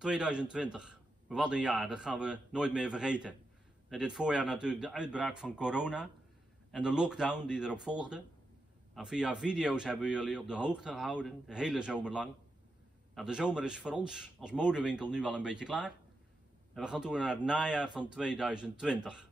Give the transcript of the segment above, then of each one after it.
2020. Wat een jaar, dat gaan we nooit meer vergeten. Dit voorjaar natuurlijk de uitbraak van corona en de lockdown die erop volgde. Nou, via video's hebben we jullie op de hoogte gehouden, de hele zomer lang. Nou, de zomer is voor ons als modewinkel nu wel een beetje klaar. En we gaan toe naar het najaar van 2020.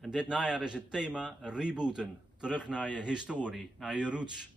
En dit najaar is het thema rebooten. Terug naar je historie, naar je roots.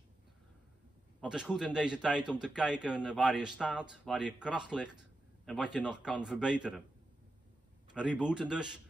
Want het is goed in deze tijd om te kijken waar je staat, waar je kracht ligt en wat je nog kan verbeteren. Rebooten dus.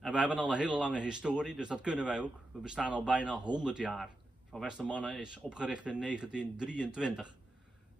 En we hebben al een hele lange historie, dus dat kunnen wij ook. We bestaan al bijna 100 jaar. Van Westermannen is opgericht in 1923.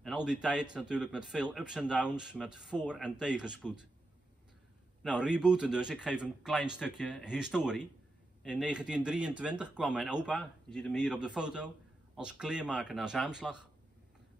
En al die tijd natuurlijk met veel ups en downs, met voor- en tegenspoed. Nou, rebooten dus. Ik geef een klein stukje historie. In 1923 kwam mijn opa, je ziet hem hier op de foto, als kleermaker naar Zaamslag.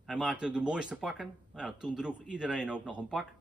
Hij maakte de mooiste pakken. Nou toen droeg iedereen ook nog een pak.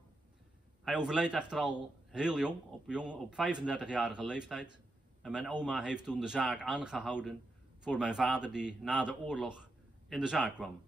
Hij overleed echter al heel jong, op, jong, op 35-jarige leeftijd. En mijn oma heeft toen de zaak aangehouden voor mijn vader die na de oorlog in de zaak kwam.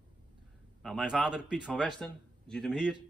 Nou, mijn vader, Piet van Westen, je ziet hem hier,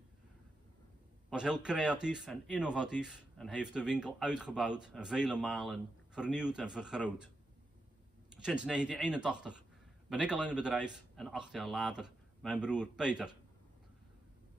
was heel creatief en innovatief en heeft de winkel uitgebouwd en vele malen vernieuwd en vergroot. Sinds 1981 ben ik al in het bedrijf en acht jaar later mijn broer Peter.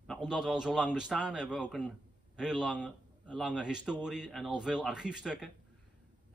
Nou, omdat we al zo lang bestaan, hebben we ook een heel lange, lange historie en al veel archiefstukken.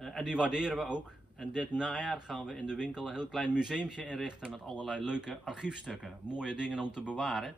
Uh, en die waarderen we ook. En dit najaar gaan we in de winkel een heel klein museumje inrichten met allerlei leuke archiefstukken. Mooie dingen om te bewaren.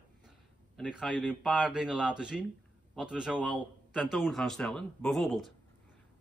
En ik ga jullie een paar dingen laten zien wat we zo al tentoon gaan stellen. Bijvoorbeeld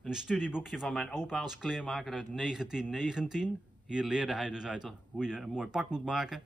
een studieboekje van mijn opa als kleermaker uit 1919. Hier leerde hij dus uit hoe je een mooi pak moet maken.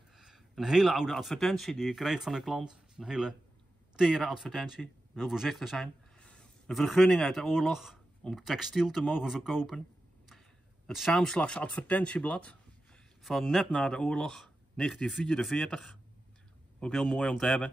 Een hele oude advertentie die ik kreeg van een klant. Een hele tere advertentie. Heel voorzichtig zijn. Een vergunning uit de oorlog om textiel te mogen verkopen. Het Saamslags advertentieblad van net na de oorlog, 1944. Ook heel mooi om te hebben.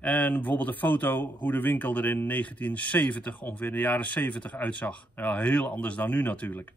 En bijvoorbeeld een foto hoe de winkel er in 1970, ongeveer de jaren 70 uitzag. Ja, heel anders dan nu natuurlijk.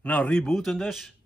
Nou, rebooten dus.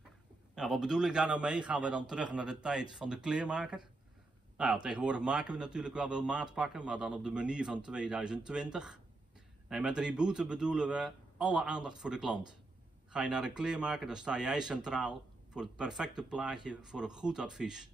Ja, wat bedoel ik daar nou mee? Gaan we dan terug naar de tijd van de kleermaker? Nou tegenwoordig maken we natuurlijk wel wel maatpakken, maar dan op de manier van 2020. En met rebooten bedoelen we alle aandacht voor de klant. Ga je naar een kleermaker, dan sta jij centraal voor het perfecte plaatje, voor een goed advies.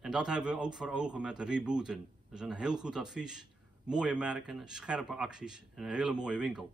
En dat hebben we ook voor ogen met rebooten. Dus een heel goed advies, mooie merken, scherpe acties en een hele mooie winkel.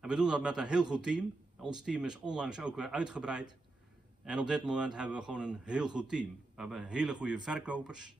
En we doen dat met een heel goed team. Ons team is onlangs ook weer uitgebreid. En op dit moment hebben we gewoon een heel goed team. We hebben hele goede verkopers.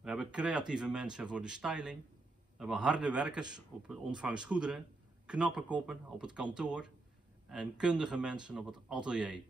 We hebben creatieve mensen voor de styling. We hebben harde werkers op ontvangst goederen. Knappe koppen op het kantoor. En kundige mensen op het atelier.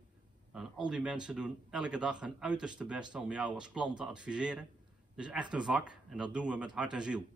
En al die mensen doen elke dag hun uiterste beste om jou als klant te adviseren. Het is echt een vak en dat doen we met hart en ziel.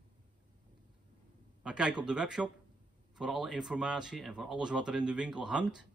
Maar kijk op de webshop voor alle informatie en voor alles wat er in de winkel hangt.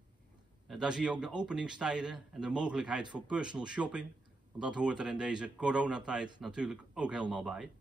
Daar zie je ook de openingstijden en de mogelijkheid voor personal shopping. Want dat hoort er in deze coronatijd natuurlijk ook helemaal bij.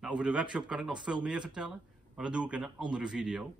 Nou, over de webshop kan ik nog veel meer vertellen, maar dat doe ik in een andere video.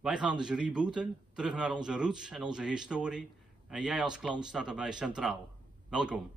Wij gaan dus rebooten, terug naar onze roots en onze historie. En jij als klant staat daarbij centraal. Welkom.